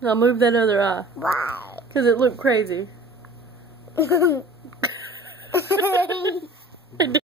Now move that other eye. Why? Because it looked crazy.